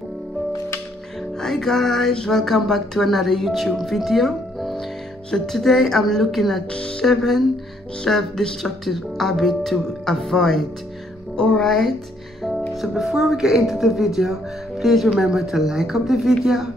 Hi guys, welcome back to another YouTube video. So today I'm looking at seven self-destructive habits to avoid. Alright, so before we get into the video, please remember to like up the video,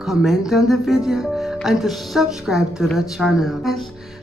comment on the video, and to subscribe to the channel.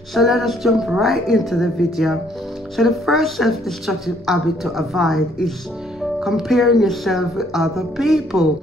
So let us jump right into the video. So the first self-destructive habit to avoid is comparing yourself with other people.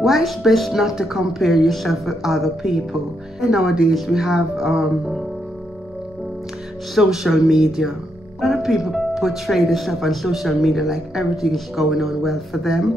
Why it's best not to compare yourself with other people? Nowadays we have um, social media. A lot of people portray themselves on social media like everything is going on well for them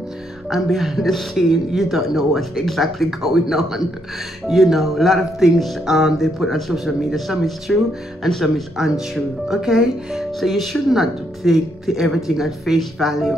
and behind the scene you don't know what's exactly going on you know a lot of things um, they put on social media some is true and some is untrue okay so you should not take everything at face value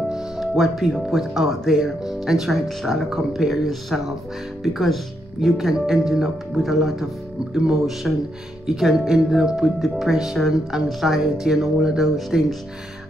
what people put out there and try to start to compare yourself because you can end up with a lot of emotion. You can end up with depression, anxiety, and all of those things.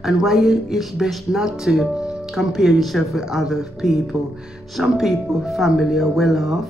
And why it's best not to compare yourself with other people. Some people, family are well off.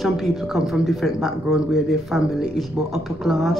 Some people come from different background where their family is more upper class.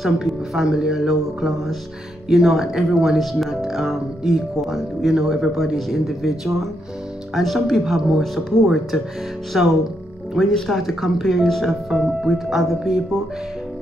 Some people family are lower class. You know, and everyone is not equal. You know, everybody's individual. And some people have more support. So when you start to compare yourself from with other people,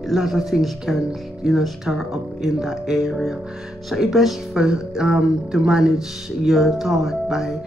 a lot of things can you know start up in that area. So it's best for um, to manage your thought by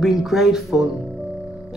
being grateful.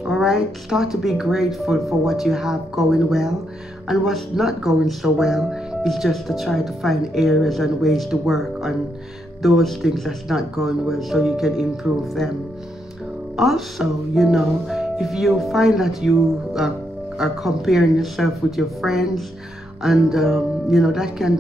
All right, start to be grateful for what you have going well, and what's not going so well is just to try to find areas and ways to work on those things that's not going well so you can improve them. Also, you know, if you find that you are, are comparing yourself with your friends and um, you know that can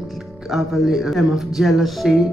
have a little of jealousy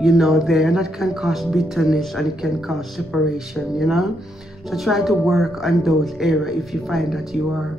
you know there and that can cause bitterness and it can cause separation you know so try to work on those areas if you find that you are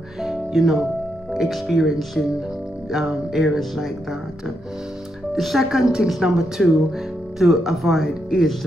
you know experiencing um, areas like that the second thing number two to avoid is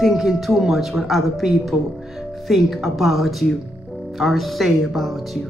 thinking too much what other people think about you or say about you.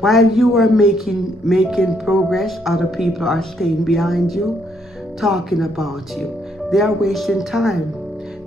While you are making making progress, other people are staying behind you, talking about you. They are wasting time.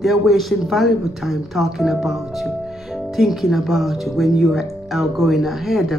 They are wasting valuable time talking about you, thinking about you when you are going ahead.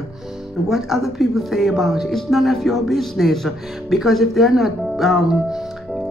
What other people say about you, it's none of your business. Because if they're not um,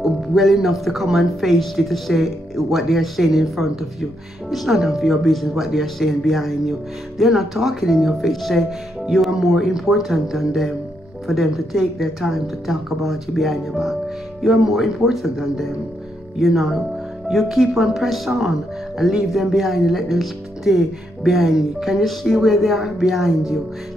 well enough to come and face you to say what they are saying in front of you. It's not none of your business what they are saying behind you. They're not talking in your face. Say you are more important than them. For them to take their time to talk about you behind your back. You are more important than them. You know. You keep on press on and leave them behind you. Let them stay behind you. Can you see where they are behind you?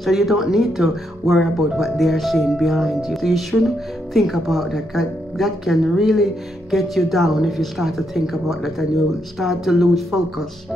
So you don't need to worry about what they are saying behind you. So you shouldn't think about that. That can really get you down if you start to think about that and you start to lose focus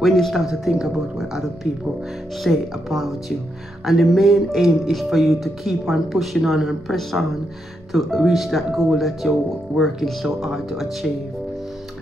when you start to think about what other people say about you. And the main aim is for you to keep on pushing on and press on to reach that goal that you're working so hard to achieve.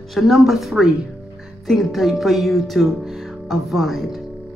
So number three, thing for you to avoid,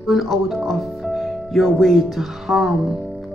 going out of your way to harm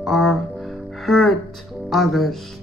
or hurt others.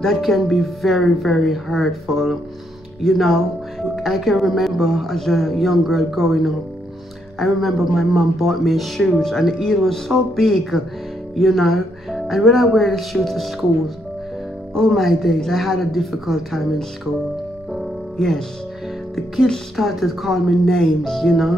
That can be very, very hurtful. You know, I can remember as a young girl growing up, I remember my mom bought me shoes and the heel was so big, you know, and when I wear the shoes to school, oh my days, I had a difficult time in school. Yes, the kids started calling me names, you know.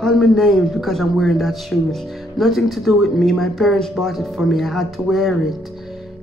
Call me names because I'm wearing that shoes. Nothing to do with me. My parents bought it for me. I had to wear it,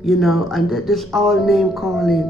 you know. And this all name calling.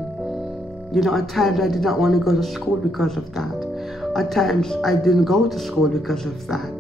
You know, at times I did not want to go to school because of that. At times I didn't go to school because of that,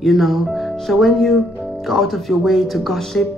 you know. So when you go out of your way to gossip,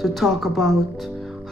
to talk about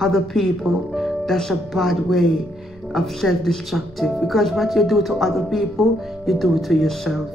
other people, that's a bad way of self-destructive because what you do to other people, you do to yourself.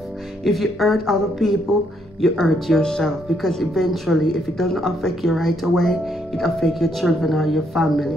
If you hurt other people, you hurt yourself because eventually if it doesn't affect you right away, it affects your children or your family.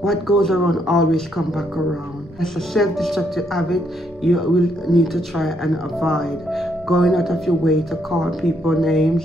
What goes around always come back around. As a self-destructive habit, you will need to try and avoid. going out of your way to call people names,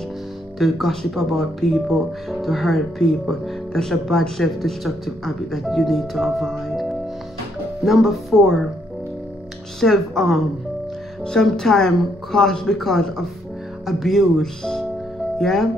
to gossip about people, to hurt people. That's a bad self-destructive habit that you need to avoid. Number four, self-harm. Um, Sometimes caused because of abuse. Yeah?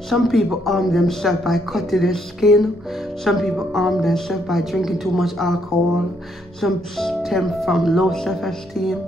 Some people harm themselves by cutting their skin. Some people harm themselves by drinking too much alcohol. Some stem from low self-esteem,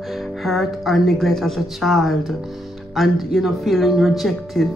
hurt or neglect as a child. And, you know, feeling rejected,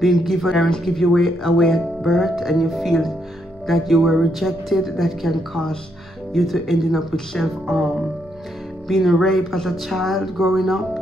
being given, parents give you away, away at birth and you feel that you were rejected, that can cause you to ending up with self-harm. Being raped as a child growing up,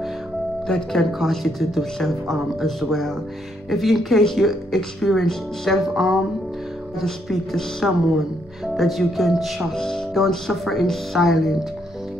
that can cause you to do self-harm as well. If in case you experience self-harm, to speak to someone that you can trust. Don't suffer in silence.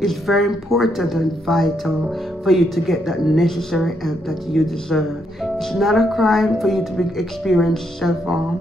It's very important and vital for you to get that necessary help that you deserve. It's not a crime for you to be experience self-harm.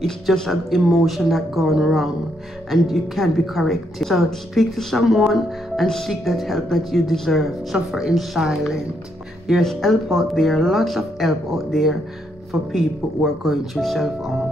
It's just an emotion that gone wrong and you can't be corrected. So speak to someone and seek that help that you deserve. Suffer in silence. There's help out there, lots of help out there for people who are going through self-harm.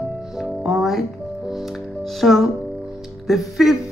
All right? So the fifth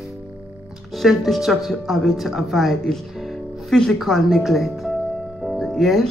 self-destructive habit to avoid is physical neglect. Yes?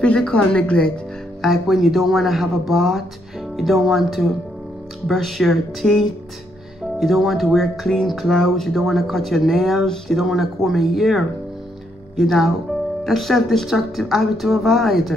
Physical neglect, like when you don't want to have a bath, you don't want to brush your teeth, you don't want to wear clean clothes, you don't want to cut your nails, you don't want to comb your hair, you know, that's self-destructive habit to avoid.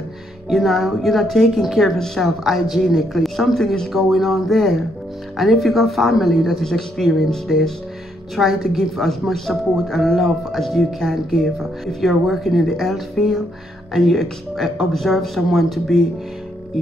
You know, you're not taking care of yourself hygienically. Something is going on there. And if you got family that has experienced this, try to give as much support and love as you can give. If you're working in the health field and you uh, observe someone to be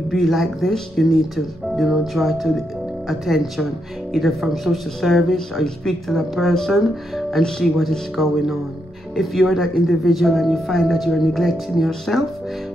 be like this, you need to, you know, draw to attention either from social service or you speak to the person and see what is going on. If you're that individual and you find that you're neglecting yourself,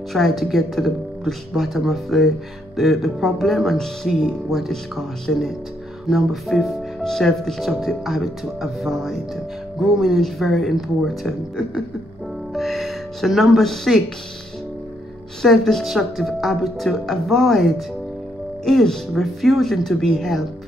try to get to the, the bottom of the, the, the problem and see what is causing it. Number five self-destructive habit to avoid. Grooming is very important. so number six, self-destructive habit to avoid is refusing to be helped.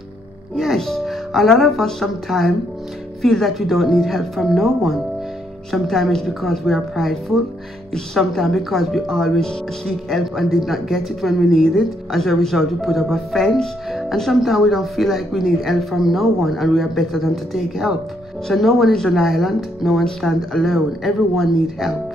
Yes, a lot of us sometimes feel that we don't need help from no one. Sometimes it's because we are prideful. It's sometimes because we always seek help and did not get it when we need it. As a result, we put up a fence. And sometimes we don't feel like we need help from no one and we are better than to take help. So no one is an island. No one stands alone. Everyone needs help.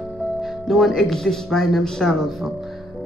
No one exists by themselves.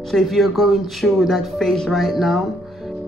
So if you're going through that phase right now,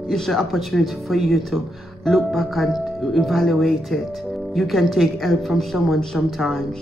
it's an opportunity for you to look back and evaluate it. You can take help from someone sometimes.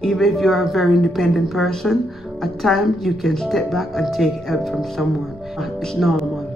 Even if you're a very independent person, at times you can step back and take help from someone. It's normal.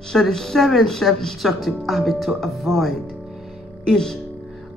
So the seventh self-destructive habit to avoid is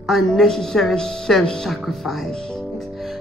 unnecessary self-sacrifice.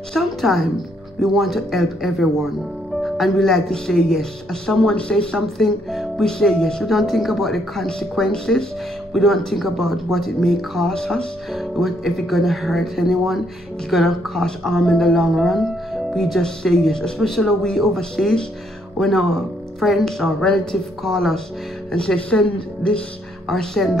Sometimes we want to help everyone and we like to say yes. As someone says something, we say yes. We don't think about the consequences. We don't think about what it may cost us, what if it's gonna hurt anyone, it's gonna cause harm in the long run. We just say yes, especially we overseas, when our friends or relatives call us and say send this or send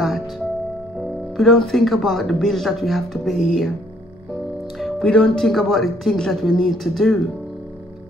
that. We don't think about the bills that we have to pay here. We don't think about the things that we need to do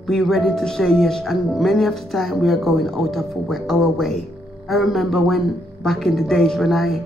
be ready to say yes. And many of the time we are going out of our way. I remember when back in the days when I,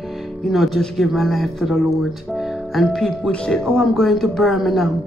you know, just give my life to the Lord. And people would say, oh, I'm going to Birmingham.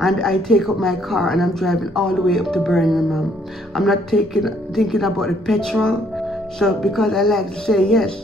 And I take up my car and I'm driving all the way up to Birmingham. I'm not taking thinking about the petrol. So because I like to say yes,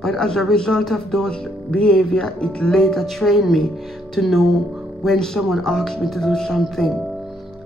but as a result of those behavior, it later trained me to know when someone asks me to do something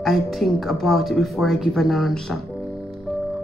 I think about it before I give an answer.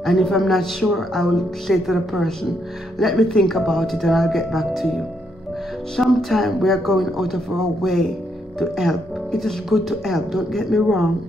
And if I'm not sure, I will say to the person, let me think about it and I'll get back to you. Sometimes we are going out of our way to help. It is good to help, don't get me wrong.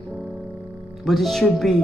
But it should be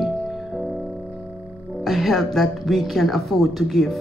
a help that we can afford to give,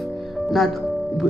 not,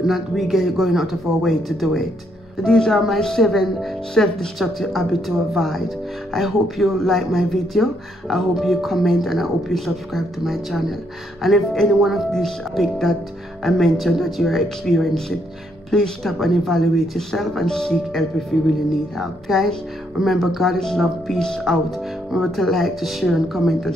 not we get going out of our way to do it. These are my seven self-destructive habits to avoid. I hope you like my video. I hope you comment and I hope you subscribe to my channel. And if any one of these habits that I mentioned that you are experiencing, please stop and evaluate yourself and seek help if you really need help. Guys, remember God is love. Peace out. Remember to like, to share, and comment and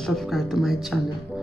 subscribe to my channel.